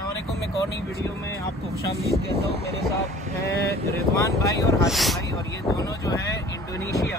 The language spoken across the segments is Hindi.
असलम एक और नई वीडियो में आपको खुश आमदीद कहता हूँ। मेरे साथ है रिजवान भाई और हाजिर भाई, और ये दोनों जो है इंडोनेशिया।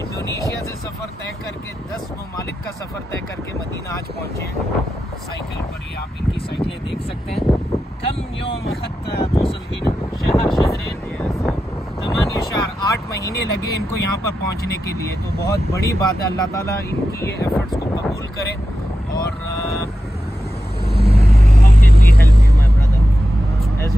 इंडोनेशिया से सफ़र तय करके 10 ममालिक का सफ़र तय करके मदीना आज पहुँचे हैं। साइकिल पर ये आप इनकी साइकिलें देख सकते हैं। कम योम शहर शहरें तमानिया शहर आठ महीने लगे इनको यहाँ पर पहुँचने के लिए। तो बहुत बड़ी बात है, अल्लाह ताला इनकी ये एफर्ट्स को कबूल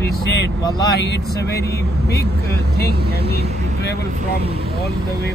we said, Wallahi, it's a very big uh, thing. I mean, to travel from all the way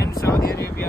and Saudi Arabia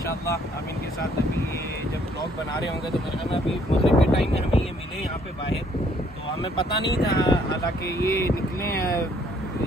माशाल्लाह हम इनके साथ अभी ये जब ब्लॉग बना रहे होंगे तो मेरे ख्याल में अभी मगरब के टाइम में हमें ये मिले यहाँ पे बाहर। तो हमें पता नहीं था, हालाँकि ये निकले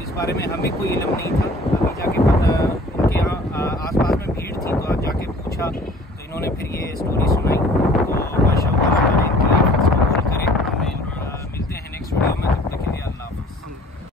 इस बारे में हमें कोई इलम नहीं था। अभी जाके पता इनके यहाँ आसपास में भीड़ थी तो आज जाके पूछा तो इन्होंने फिर ये स्टोरी